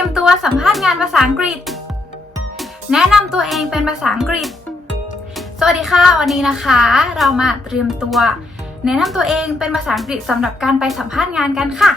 รียมตัวสัมภาษณ์งานภาษาอังกฤษ แนะนำตัวเองเป็นภาษาอังกฤษ สวัสดีค่ะ วันนี้นะคะ เรามาเตรียมตัว แนะนำตัวเองเป็นภาษาอังกฤษสำหรับการไปสัมภาษณ์งานกันค่ะ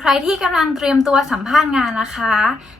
ใครที่กำลังเตรียมตัวสัมภาษณ์งานนะคะ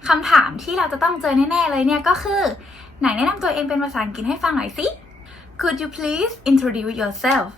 คำถามที่เราจะต้องเจอแน่ๆเลยเนี่ยก็คือ ไหนแนะนำตัวเองเป็นภาษาอังกฤษให้ฟังหน่อยสิ Could you please introduce yourself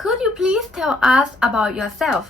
Could you please tell us about yourself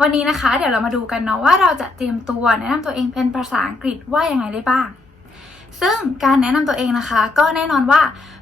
วันนี้นะคะ เดี๋ยวเรามาดูกันเนาะว่าเราจะเตรียมตัวแนะนำตัวเองเป็นภาษาอังกฤษว่ายังไงได้บ้าง ซึ่งการแนะนำตัวเองนะคะ ก็แน่นอนว่า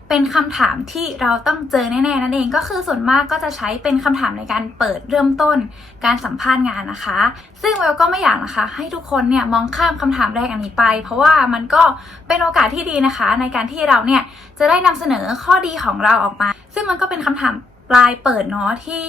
เป็นคำถามที่เราต้องเจอแน่ๆนั่นเองก็คือส่วนมากก็จะใช้เป็นคำถามในการเปิดเริ่มต้นการสัมภาษณ์งานนะคะ ซึ่งเวลก็ไม่อยากนะคะ ให้ทุกคนเนี่ยมองข้ามคำถามแรกอันนี้ไป เพราะว่ามันก็เป็นโอกาสที่ดีนะคะ ในการที่เราเนี่ยจะได้นำเสนอข้อดีของเราออกมา ซึ่งมันก็เป็นคำถาม ปลายเปิดเนาะที่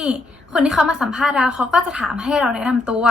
คนที่เขามาสัมภาษณ์เราเขาก็จะถามให้เราแนะนำตัว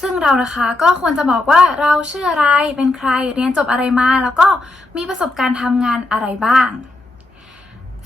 ซึ่งเรานะคะก็ควรจะบอกว่าเราชื่ออะไรเป็นใครเรียนจบอะไรมา แล้วก็มีประสบการณ์ทำงานอะไรบ้าง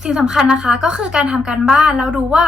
สิ่งสำคัญนะคะก็คือการทำการบ้านแล้วดูว่า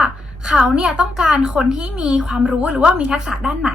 เขาเนี่ยต้องการคนที่มีความรู้หรือว่ามีทักษะด้านไหน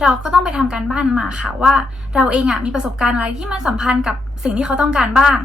เราก็ต้องไปทำการบ้านมาค่ะว่า เราเองอะมีประสบการณ์อะไรที่มันสัมพันธ์กับสิ่งที่เขาต้องการบ้าง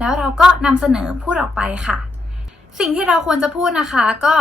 แล้วเราก็นำเสนอพูดออกไปค่ะ สิ่งที่เราควรจะพูดนะคะ ก็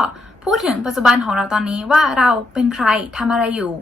พูดถึงปัจจุบันของเราตอนนี้ว่าเราเป็นใครทำอะไรอยู่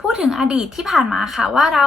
พูดถึงอดีตที่ผ่านมาค่ะว่าเรา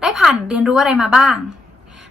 ได้ผ่านเรียนรู้อะไรมาบ้าง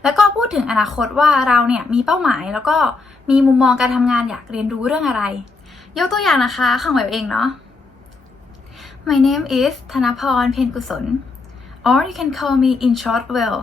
แล้วก็พูดถึงอนาคตว่าเราเนี่ยมีเป้าหมายแล้วก็มีมุมมองการทำงานอยากเรียนรู้เรื่องอะไร ยกตัวอย่างนะคะของแบบเองเนาะ My name is ธนพร เพ็ญกุศล or you can call me in short well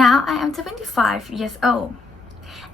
Now I am 25 years old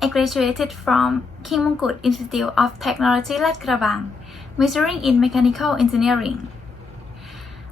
I graduated from King Mongkut Institute of Technology Lat Krabang majoring in mechanical engineering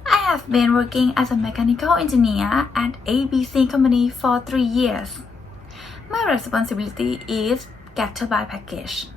I have been working as a mechanical engineer at ABC Company for three years. My responsibility is get to buy package.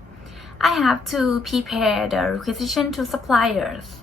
I have to prepare the requisition to suppliers.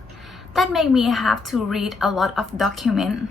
That make me have to read a lot of document.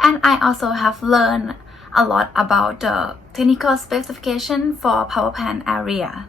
And I also have learned a lot about the technical specification for power plant area.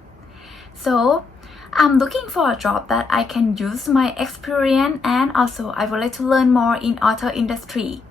So I'm looking for a job that I can use my experience and also I would like to learn more in auto industry,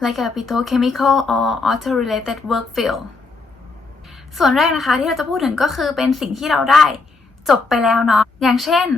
like a petrochemical or auto related work field. ส่วนแรกนะคะที่เราจะพูดถึงก็คือเป็นสิ่งที่เราได้จบไปแล้วเนาะ อย่างเช่น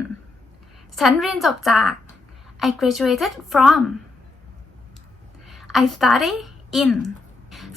ฉันเรียนจบจาก I graduated from I study in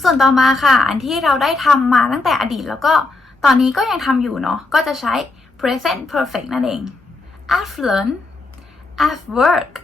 ส่วนต่อมาค่ะ อันที่เราได้ทำมาตั้งแต่อดีตแล้วก็ตอนนี้ก็ยังทำอยู่เนาะก็จะใช้ present perfect นั่นเอง I've learned I've worked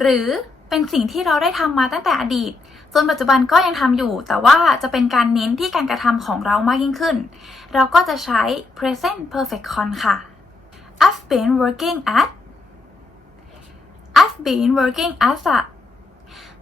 หรือเป็นสิ่งที่เราได้ทำมาตั้งแต่อดีตจนปัจจุบันก็ยังทำอยู่ แต่ว่าจะเป็นการเน้นที่การกระทำของเรามากยิ่งขึ้น เราก็จะใช้ present perfect con ค่ะ I've been working at I've been working as a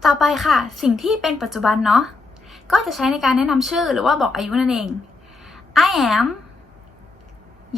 ต่อไปค่ะ สิ่งที่เป็นปัจจุบันเนาะ ก็จะใช้ในการแนะนำชื่อหรือว่าบอกอายุนั่นเอง I am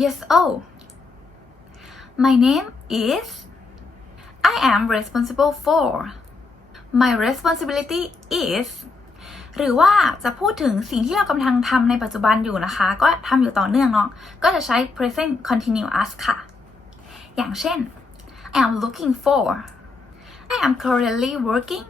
years old My name is I am responsible for My responsibility is หรือว่าจะพูดถึงสิ่งที่เรากำลังทำในปัจจุบันอยู่นะคะ ก็ทำอยู่ต่อเนื่องเนาะก็จะใช้ present continuous ค่ะ อย่างเช่น I am looking for I am currently working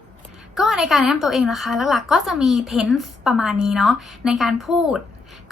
ก็ในการแนะนำตัวเองนะคะ หลักๆ ก็จะมี tense ประมาณนี้เนาะในการพูด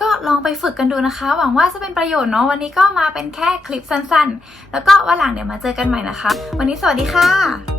ก็ลองไปฝึกกันดูนะคะ หวังว่าจะเป็นประโยชน์เนาะวันนี้ก็มาเป็นแค่คลิปสั้นๆ แล้วก็วันหลังเดี๋ยวมาเจอกันใหม่นะคะ วันนี้สวัสดีค่ะ